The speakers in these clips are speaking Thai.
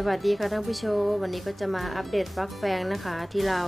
สวัสดีค่ะท่านผู้ชม วันนี้ก็จะมาอัปเดตฟักแฟงนะคะ ที่เรา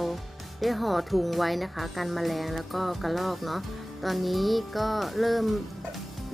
ได้ห่อถุงไว้นะคะ กันแมลงแล้วก็กระรอกเนาะตอนนี้ก็เริ่ม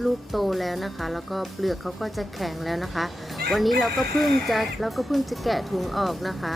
ลูกโตแล้วนะคะ แล้วก็เปลือกเขาก็จะแข็งแล้วนะคะ วันนี้เราก็เพิ่งจะเราก็เพิ่งจะแกะถุงออกนะคะ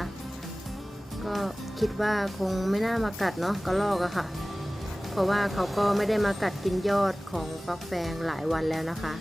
ก็คิดว่าคงไม่น่ามากัดเนาะกระรอกอะค่ะ เพราะว่าเขาก็ไม่ได้มากัดกินยอดของฟักแฟงหลายวันแล้วนะคะ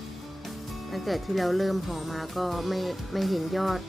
ตั้งแต่ที่เราเริ่มห่อมาก็ไม่ไม่เห็นยอด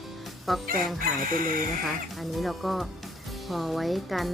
ฟักแฟงหายไปเลยนะคะ อันนี้เราก็ห่อไว้กัน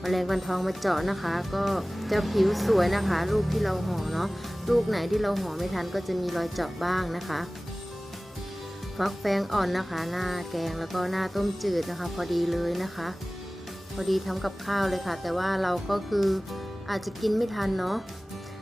แมลงวันทองมาเจาะนะคะ ก็จะผิวสวยนะคะ ลูกที่เราห่อเนาะลูกไหนที่เราห่อไม่ทันก็จะมีรอยเจาะบ้างนะคะฟักแฟงอ่อนนะคะ หน้าแกงแล้วก็หน้าต้มจืดนะคะ พอดีเลยนะคะ พอดีทำกับข้าวเลยค่ะ แต่ว่าเราก็คืออาจจะกินไม่ทันเนาะ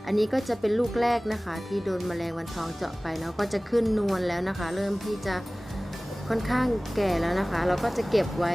อันนี้ก็จะเป็นลูกแรกนะคะ ที่โดนแมลงวันทองเจาะไปเนาะก็จะขึ้นนวลแล้วนะคะ เริ่มที่จะ ค่อนข้างแก่แล้วนะคะ เราก็จะเก็บไว้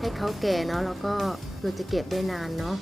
ให้เขาแก่เนาะแล้วก็คือจะเก็บได้นานเนาะ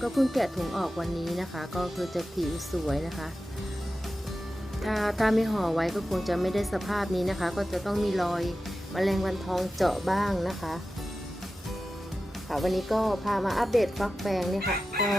ก็เพิ่งแกะถุงออกวันนี้นะคะ ก็คือจะผิวสวยนะคะ ถ้าถ้าไม่ห่อไว้ก็คงจะไม่ได้สภาพนี้นะคะ ก็จะต้องมีรอยมแมลงวันทองเจาะบ้างนะคะ ค่ะวันนี้ก็พามาอัปเดตฟักแฟงเนี่ยค่ะก็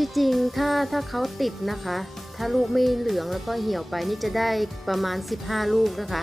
ที่จริงถ้าถ้าเขาติดนะคะ ถ้าลูกไม่เหลืองแล้วก็เหี่ยวไปนี่จะได้ประมาณ 15 ลูกนะคะ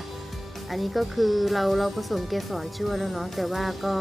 อันนี้ก็คือเราเราผสมเกสรชั่วแล้วเนาะแต่ว่าก็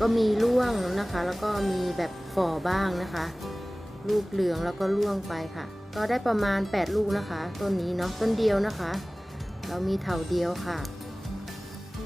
ก็มีร่วงนะคะ แล้วก็มีแบบฝ่อบ้างนะคะ ลูกเหลืองแล้วก็ร่วงไปค่ะ ก็ได้ประมาณ 8 ลูกนะคะ ต้นนี้เนาะต้นเดียวนะคะ เรามีเถาเดียวค่ะ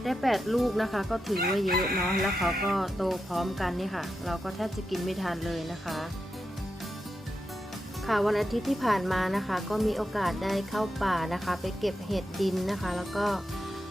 ได้ 8 ลูกนะคะ ก็ถือว่าเยอะเนาะแล้วเขาก็โตพร้อมกันนี่ค่ะ เราก็แทบจะกินไม่ทันเลยนะคะ ค่ะวันอาทิตย์ที่ผ่านมานะคะ ก็มีโอกาสได้เข้าป่านะคะ ไปเก็บเห็ดดินนะคะ แล้วก็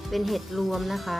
เป็นเห็ดรวมนะคะ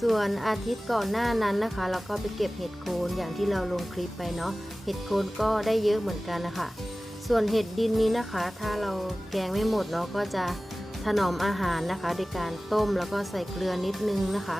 ส่วนอาทิตย์ก่อนหน้านั้นนะคะ เราก็ไปเก็บเห็ดโคนอย่างที่เราลงคลิปไปเนาะเห็ดโคนก็ได้เยอะเหมือนกันนะคะ ส่วนเห็ดดินนี้นะคะ ถ้าเราแกงไม่หมดเนาะก็จะถนอมอาหารนะคะโดยการต้มแล้วก็ใส่เกลือนิดนึงนะคะ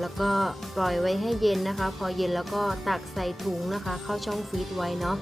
แล้วก็ปล่อยไว้ให้เย็นนะคะ พอเย็นแล้วก็ตักใส่ถุงนะคะ เข้าช่องฟรีซไว้เนาะ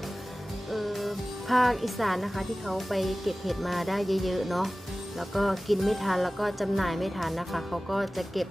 ภาคอีสานนะคะที่เขาไปเก็บเห็ดมาได้เยอะๆเนาะแล้วก็กินไม่ทันแล้วก็จำหน่ายไม่ทันนะคะ เขาก็จะเก็บ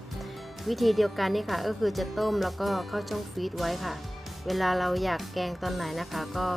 วิธีเดียวกันนี่ค่ะ ก็คือจะต้มแล้วก็เข้าช่องฟรีซไว้ค่ะ เวลาเราอยากแกงตอนไหนนะคะ ก็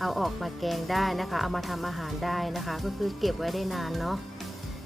เอาออกมาแกงได้นะคะ เอามาทำอาหารได้นะคะ ก็คือเก็บไว้ได้นานเนาะ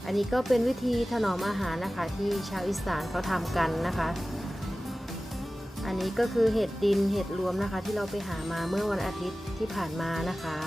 อันนี้ก็เป็นวิธีถนอมอาหารนะคะ ที่ชาวอีสานเขาทำกันนะคะ อันนี้ก็คือเห็ดดินเห็ดรวมนะคะ ที่เราไปหามาเมื่อวันอาทิตย์ที่ผ่านมานะคะ